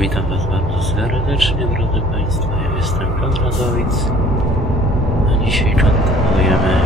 Witam Was bardzo serdecznie, drodzy Państwo. Ja jestem Konradowic. A dzisiaj kontynuujemy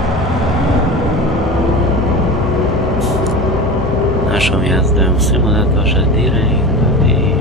naszą jazdę w symulatorze D-Ray i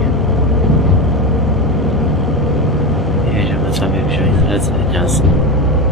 jedziemy sobie wziąć zlecenia z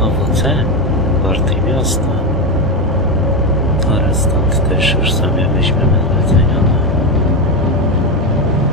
OWC, port i miasto oraz stąd też już sobie weźmiemy zlecenia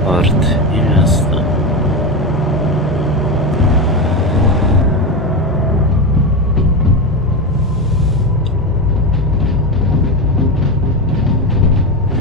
port i miasto.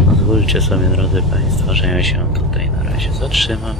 Pozwólcie sobie, drodzy Państwo, że ja się tutaj na razie zatrzymam.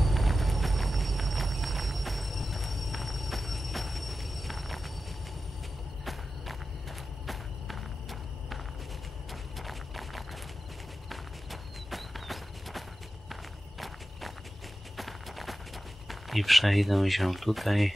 Przejdę się tutaj.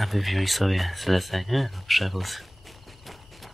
Aby wziąć sobie zlecenie na przewóz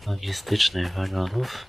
logistyczny wagonów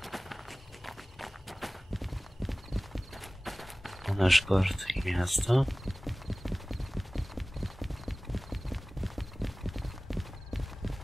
na nasz port i miasto.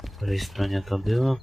Po której stronie to było?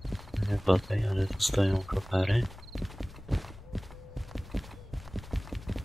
Nie po tej, ale tu stoją kopary.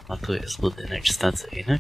A tu jest budynek stacyjny.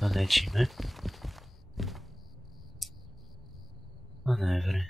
To lecimy. Manewry.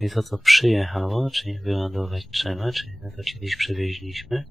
I to co przyjechało, czyli wyładować trzeba, czyli na to kiedyś przywieźliśmy.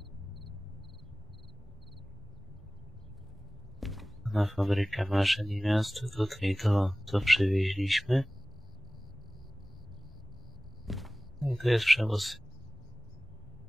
Na fabrykę maszyn i miasto, tutaj to, to przywieźliśmy. I tu jest przewóz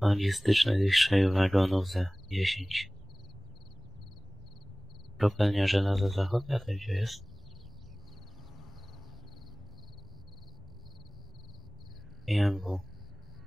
logistyczny tych trzech wagonów za 10. Kopalnia żelaza zachodnia, to gdzie jest? IMW.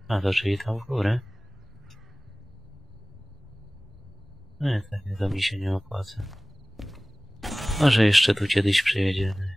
A to czyli tam w górę? Nie, tak nie, to mi się nie opłaca. Może jeszcze tu kiedyś przyjedziemy.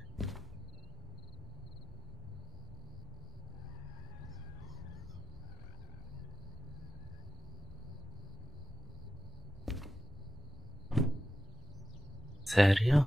Serio?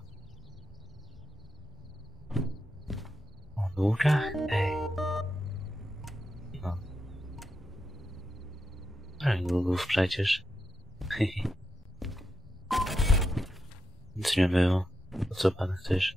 O długach? Ej. No. Ale długów przecież. Nic nie było. To co pan chcesz?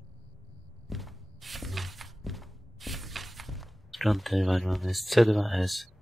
Skąd te wagony? Z C2S.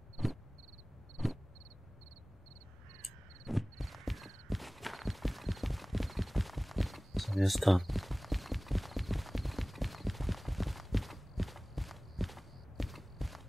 Co jest to?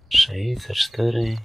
Sześć, C4.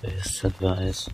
To jest C2S.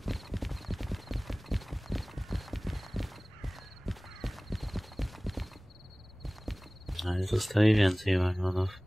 Ale zostaje więcej wagonów.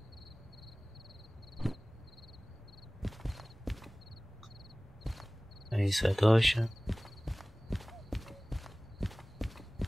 Ace 8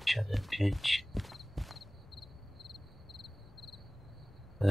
7, 5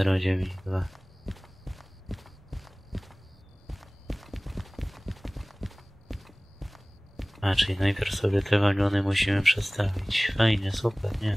0, 9, 2 A, czyli najpierw sobie te wagony musimy przestawić. Fajnie, super, nie.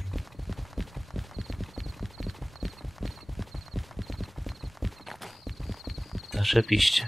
Zaszepiście.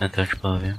Ja tak powiem.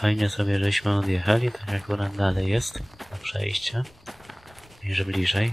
Fajnie sobie żeśmy odjechali, tak jak akurat dalej jest do przejścia. Niż bliżej.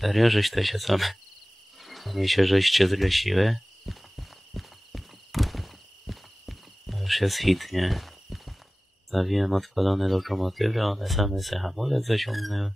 Serio, żeś to się same. Nie się żeście zgasiły. Już jest hit, nie? Zawiłem odpalone lokomotywy, one same se hamulec zaciągnęły.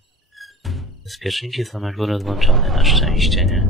Bezpieczniki są akurat włączone na szczęście, nie?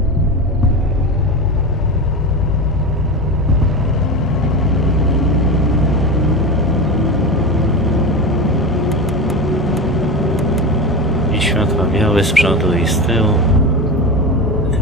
I światła biały z przodu i z tyłu.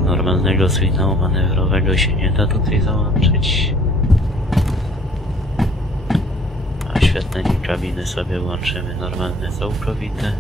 Normalnego sygnału manewrowego się nie da tutaj załączyć. A oświetlenie kabiny sobie włączymy normalne, całkowite.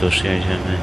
Cóż, jedziemy.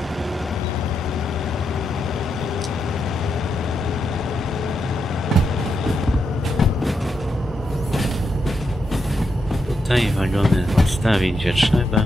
Tutaj wagony odstawić gdzie trzeba.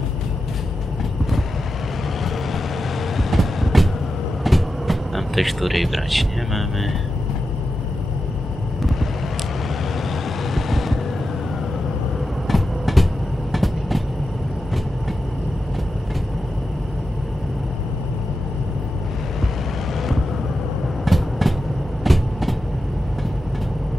Tamtej, której brać nie mamy.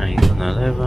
A i tu na lewo.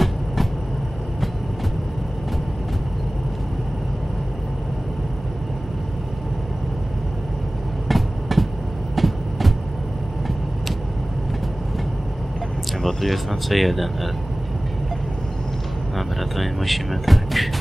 Bo tu jest na C1, ale... Dobra, to nie musimy tak.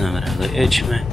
Dobra, dojedźmy.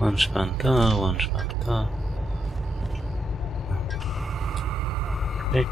Łącz pan to, łącz pan to. Pyk.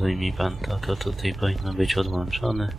Zajmij pan to, to tutaj powinno być odłączone.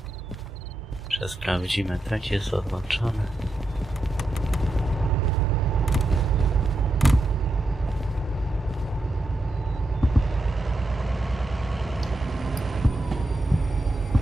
Że sprawdzimy, tak jest odłączone.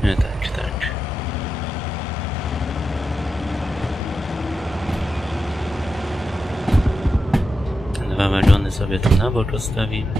Nie, tak, tak. Dwa wagony sobie tu na bok ostawimy.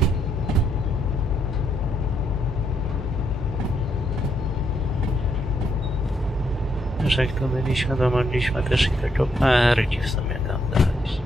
Że jak to byliśmy, to mogliśmy też i tego parki w sumie tam dać.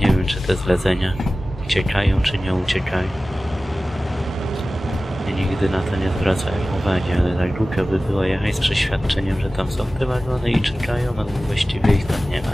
Nie wiem, czy te zlecenia uciekają, czy nie uciekają. Ja nigdy na to nie zwracałem uwagi, ale tak głupio by było jechać z przeświadczeniem, że tam są te wagony i czekają, ale właściwie ich tam nie ma.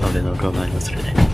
Po wylogowaniu z rynku.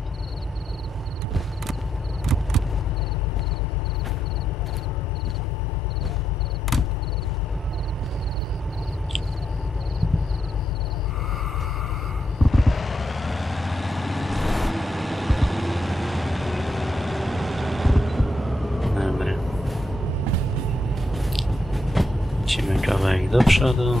Przodu.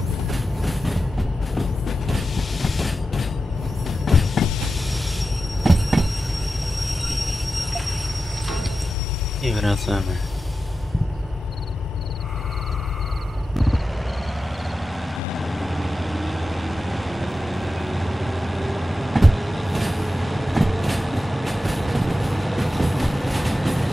I wracamy.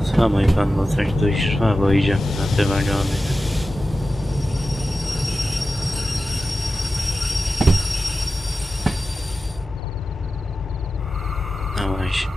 No co, mój pan, bo coś dość żwawo idzie na te wagony. No właśnie.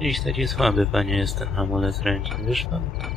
Dziś taki słaby, panie, jest ten hamulec ręczny, wiesz pan?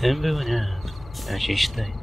Tym był? Nie. Jakiś tej.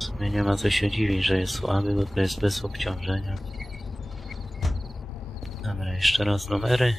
W sumie nie ma co się dziwić, że jest słaby, bo to jest bez obciążenia. Dobra, jeszcze raz numery.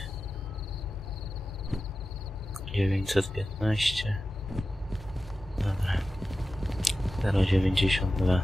915. Dobra. 092.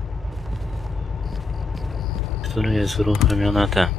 Który jest uruchomiona ta?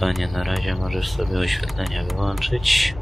Panie, na razie możesz sobie oświetlenie wyłączyć.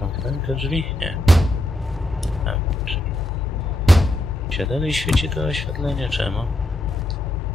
Dobra. Zamknęte drzwi? Nie. Tam drzwi. Się dalej świeci to oświetlenie, czemu?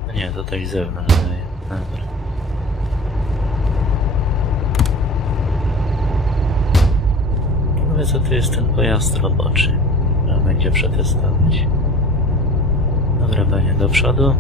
No nie, to coś z zewnątrz daje. Dobra. Ciekawe co to jest ten pojazd roboczy. Trzeba będzie przetestować. Dobra, panie, do przodu.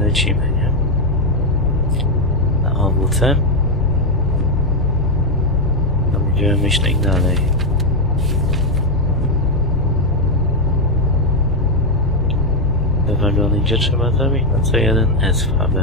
Lecimy, nie? Na owoce. To będziemy myśleć dalej. Wagony gdzie trzeba zrobić? Na C1S FHB.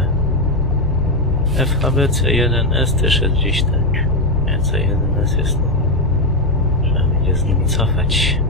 FHB C1S też jest gdzieś tak. Nie, C1S jest tu. Trzeba będzie z nimi cofać.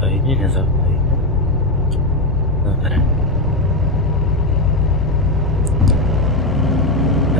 Fajnie, nie za fajnie. Dobra.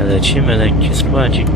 Lecimy, lekki składzik.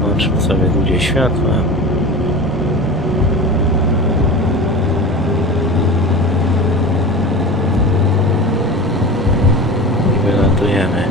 Włączmy sobie ludzie światła. I wylatujemy.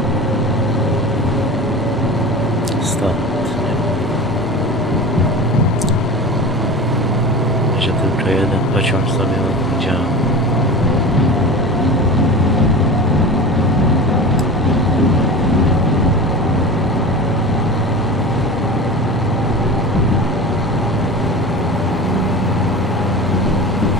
Stąd. nie? Będzie tylko jeden pociąg sobie oddział.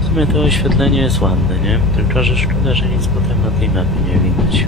W sumie to oświetlenie jest ładne, nie? Tylko, że szkoda, że nic potem na tej mapie nie widać.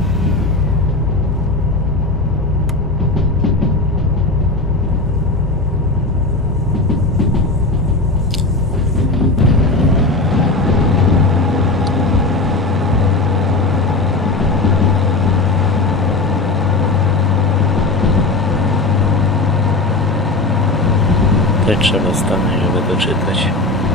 Tutaj trzeba stanąć, żeby doczytać.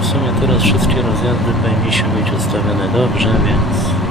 W sumie teraz wszystkie rozjazdy powinny się mieć ustawione dobrze, więc...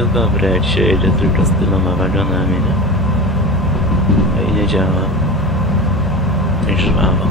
No jest dobre, jak się jedzie tylko z tyloma wagonami, nie? I nie działa. I żwawo.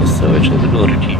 Jest cały czas górki.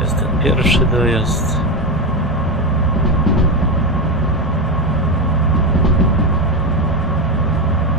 Jest ten pierwszy dojazd.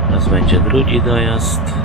Teraz będzie drugi dojazd.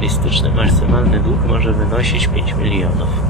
Trybie realistycznym maksymalny dług może wynosić 5 milionów.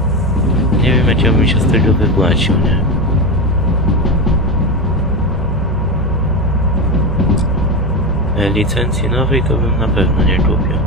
Nie wiem, jak ja bym się z tego wypłacił, nie? E, Licencji nowej to bym na pewno nie kupił.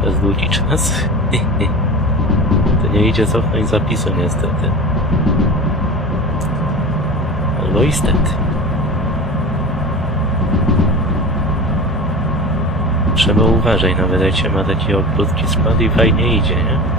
Przez długi czas. to nie idzie cofnąć zapisu niestety. Albo istety. Trzeba uważać, nawet jak ma taki krótki skład i fajnie idzie, nie?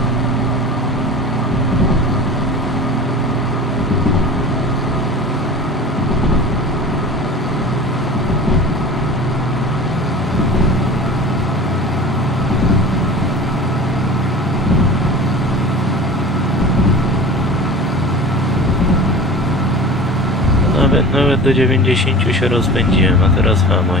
Nawet, nawet do 90 się rozpędziłem, a teraz hamuj.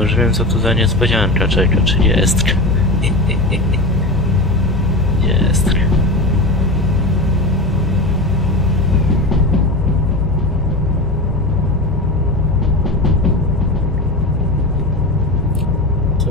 Już wiem co tu za niespodzianka czeka, 30. Jest. W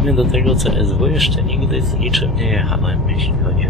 sumie do tego CSW jeszcze nigdy z niczym nie jechałem, jeśli chodzi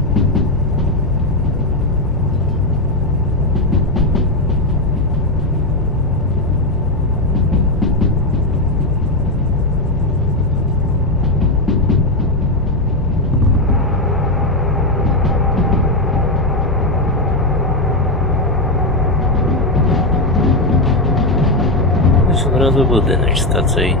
Razu budynek stacyjny.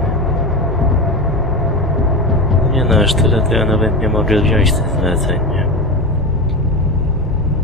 Nie no, aż tyle to ja nawet nie mogę wziąć tych zleceń?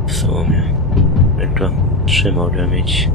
W sumie. Tylko trzy mogę mieć.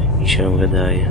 Jak mi się wydaje.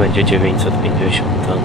Będzie 950 ton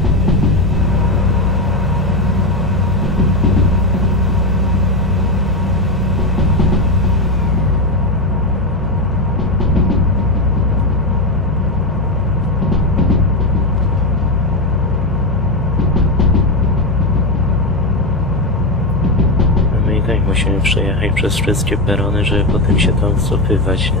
przez wszystkie perony, żeby potem się tam cofywać. Nie?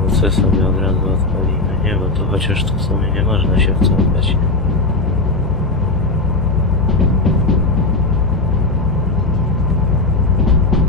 No WC sobie od razu odpalimy. Nie, bo tu chociaż tu w sumie nie można się wcofać.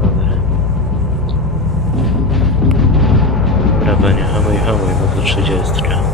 Dobra. Dobra, nie hamuj, hamuj, bo to 30.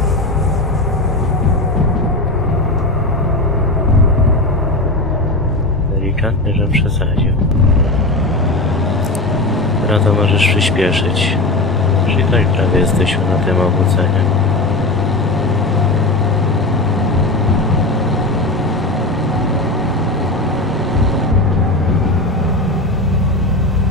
delikatny, że przesadził. Dobra, możesz przyspieszyć. Czyli tak prawie jesteśmy na tym obuceniu.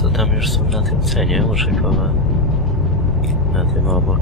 Co, tam już są na tym cenie uszykowane. Na tym obok.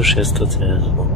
Już jest to CSW.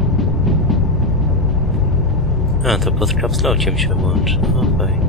A, to pod kapslociem się włączy. No fajnie.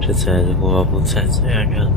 Czy CSW OWC, co ja gadam?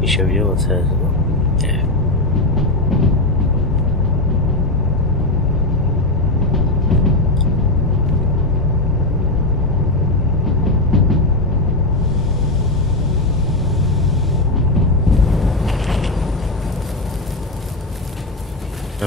Mi się wzięło CSW.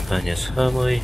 Panie, schamuj.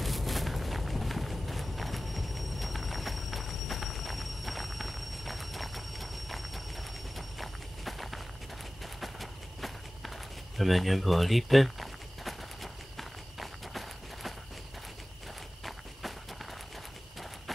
Żeby nie było lipy.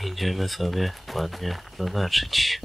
Idziemy sobie ładnie zobaczyć.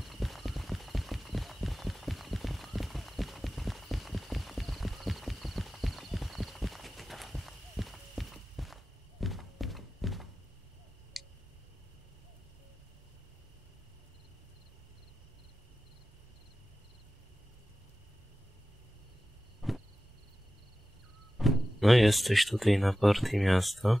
No jesteś tutaj na port i miasto.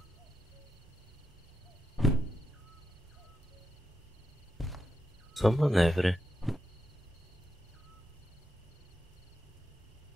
Są manewry.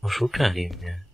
Oszukali mnie.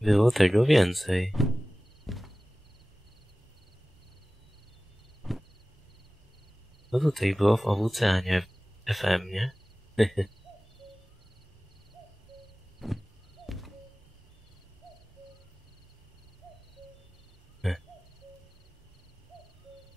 Było tego więcej. No tutaj było w OWC, a nie w FM, nie?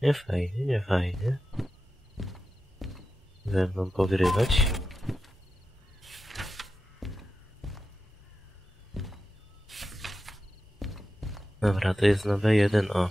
Nie fajnie, nie fajnie. Ze mną pogrywać. Dobra, to jest nowe 1O.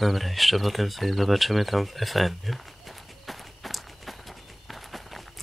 Dobra, jeszcze potem sobie zobaczymy tam w FM, nie?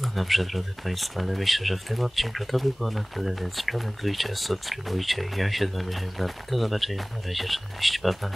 No dobrze, drodzy Państwo, ale myślę, że w tym odcinku to by było na tyle, więc komentujcie, subskrybujcie i ja się z Wami żegnam. Do zobaczenia, na razie, cześć, pa pa.